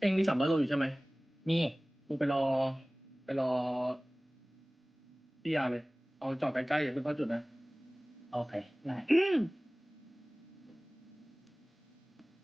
เองนี่สามร้อยโลอยู่ใช่ไหมนี่มึงไปรอ ไปรอที่ยาเลย เอาจอดใกล้ๆอย่าเพิ่งเข้าจุดนะ โอเคได้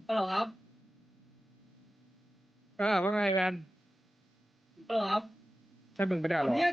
เออครับเออว่าไงแวนเออครับใช่มึงไม่ได้หรอเนี่ย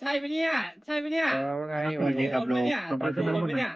ใช่ไหมเนี่ย ใช่ไหมเนี่ยเออว่าไงสวัสดีครับโดนไหมเนี่ยลงมาโดนไหมเนี่ย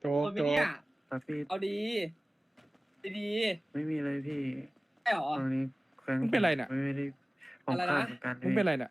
โจโดกนไหมโจกเนี่ยครับพี่เอาดีดี ไม่มีเลยพี่ๆใช่หรอ ตอนนี้แขวงมึงเป็นไรเนี่ย ไม่ได้ผมอะไรนะ ขาดเหมือนกันมึงเป็นไรเนี่ย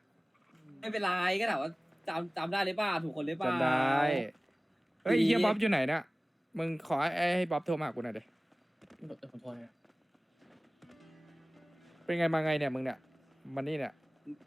ไม่เป็นไรก็ถามว่าจำจำได้หรือเปล่าถูกคนหรือเปล่า จำได้เฮ้ยไอ้เฮียดีบ๊อบอยู่ไหนเนี่ยมึงขอไอ้ให้บ๊อบโทรมาหากูหน่อยดิเดี๋ยวผมโทรให้เป็นไงมาไงเนี่ยมึงเนี่ยมันนี่เนี่ย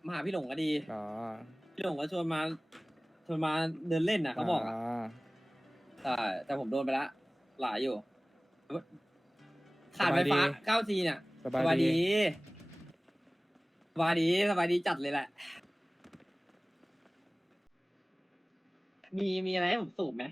มาหาพี่หลงก็ดี อ๋อพี่หลงก็ชวนมาชวนมาเดินเล่นน่ะเขาบอกอะแต่แต่ผมโดนไปละหลายอยู่ขาดไฟฟ้าเก้าทีเนี่ย สบายดีสบายดีสบายดีจัดเลยแหละ มีมีอะไรให้ผมสูบไหม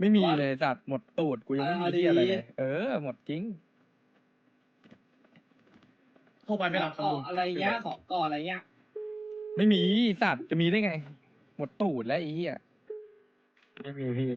ไม่มีเลยสัตว์หมดตูดกูยังไม่มีเอาดีที่อะไรเลยเออ หมดจริง โทรไปไม่รับครับขอลุงอะไรเงี้ยขอก่ออะไรเงี้ย ไม่มีสัตว์จะมีได้ไง หมดตูดแล้วไอ้เหี้ยไม่มีพี่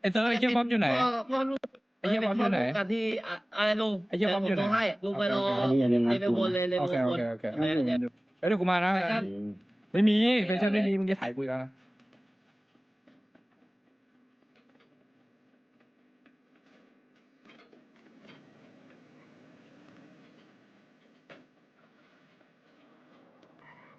ไอ้เซอร์ไอ้เฮียบ๊อบอยู่ไหน พ่อพ่อลูก ไอ้เหี้ยบอลอยู่ไหน กันที่อะอะไรลุงไอ้เหี้ยบอลอยู่ไหน ดี๋วผมโทรให้ลุงไปรอโอเคเลยไปบนเลยเลยโอเคไปโอบน เคโอเคเดี๋ยวเดี๋ยวเอ้ยเดี๋ยวกูมานะไปครับไม่มีแฟชั่นไม่มีมึงจะถ่ายกูอีกแล้วนะ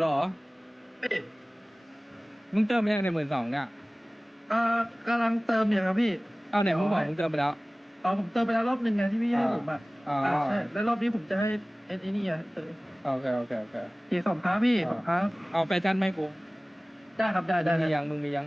หรอมึงเติมไปยังในหมื่นสองเนี่ยอ่ากำลังเติมอยู่ครับพี่ เอาไหนมึงบอกมึงเติมไปแล้ว อ๋อผมเติมไปแล้วรอบหนึ่งไงที่พี่ให้อ่าผมอะอ๋ออ่าใช่ แล้วรอบนี้ผมจะให้ไอ้ไอ้นี่อะเออโอเคโอเคโอเคเกียร์สองครั้งพี่อ่าสองครั้งเอาแฟชั่นไหมาให้กูได้ครับได้ได้มึงมีได้ยังมึงมียัง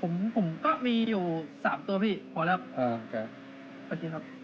ผมผมก็มีอยู่สามตัวพี่พอแล้วเออโอเค โอเคครับ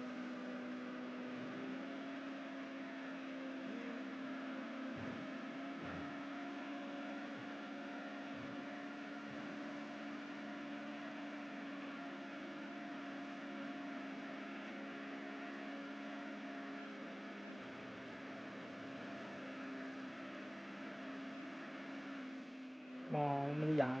มันยัง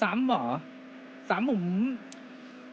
ซ้ำเหรอซ้ำผม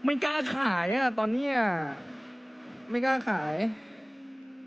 ไม่กล้าขายอะตอนเนี้ยไม่กล้าขาย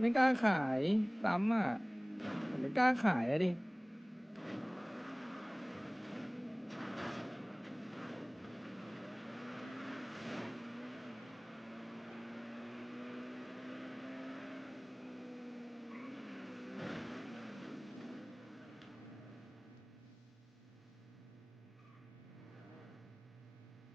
ไม่กล้าขายซ้ำอะผมไม่กล้าขายอะดิ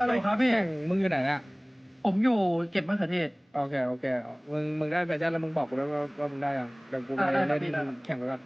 ฮัลโหลครับพี่แข่งมึงอยู่ไหนเนี่ยผมอยู่เก็บมะเขือเทศ โอเคโอเคมึงมึงได้แฟชั่นแล้วมึงบอกกูด้วยว่าว่ามึงได้ยังเดี๋ยวกูไปได้ได้เล่นได้ได้แข่งไปก่อน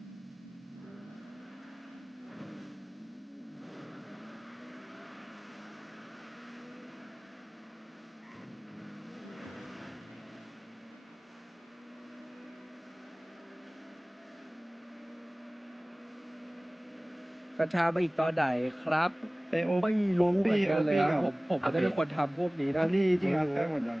แฟระชาไปอีกตอนไหนครับเอโอไม่รู้เหมือนกันเลยครับโอผมผมไม่ได้เป็นคนทำพวกนี้นะนี่จริงครับใกล้หมดยัง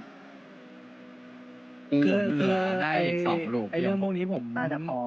คือคือได้ไออีกสองลูกไอเรื่องพวกนี้ผมน่าจะพอ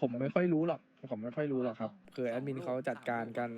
ผมไม่ค่อยรู้หรอก ผมไม่ค่อยรู้หรอกครับคือแอดมินเขาจัดการกัน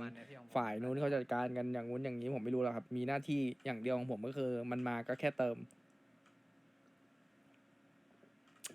ฝ่ายนู้นเขาจัดการกันอย่างงู้นอย่างนี้ผมไม่รู้หรอกครับ มีหน้าที่อย่างเดียวของผมก็คือ มันมาก็แค่เติม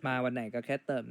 มาวันไหนก็แค่เติม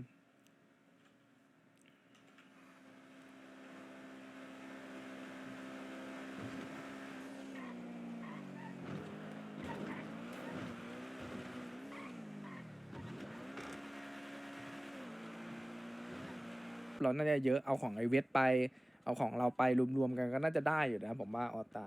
เราน่าจะเยอะเอาของไอเวทไป เอาของเราไปรวมๆกันก็น่าจะได้อยู่นะ ผมว่าออตา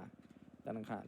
จันทร์อังคาร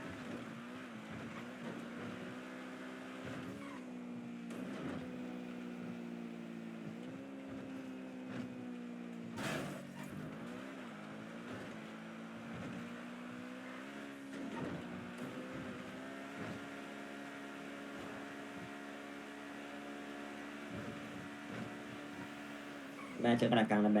ได้เจอกระดาษกลางแล้วไป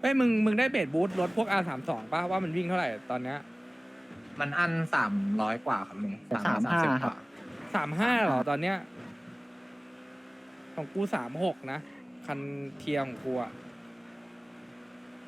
เฮ้ยมึงมึงได้เบสบูทรถพวก R สามสองป่ะว่ามันวิ่งเท่าไหร่ตอนเนี้ยมันอันสามร้อยกว่าครับลุงสามห้า330ครับกว่สามห้าเหรอตอนเนี้ยของกูสามหกนะ คันเทียมของกูอะ